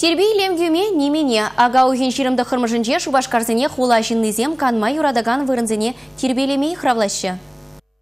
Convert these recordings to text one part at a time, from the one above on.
Тербей лемгюме немене, аға ұйын жерімді қырмыжынже шубашқарзіне хула жиннызем канма юрадаган вырынзыне тербейлемей хравлашы.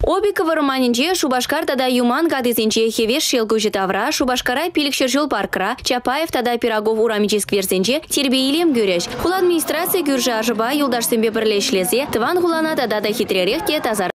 Обикова романинче Шубашкар тада юман гадызинче хевеш шелгу житавра, Шубашкара пилікшер жыл паркра, Чапаев тада пирогов урамическ верзинче тербейлем гюреш. Хул администрация гюржа ажыба юлдашсымбе бірлешлезе, тыван хулана тада да хитререхте тазар.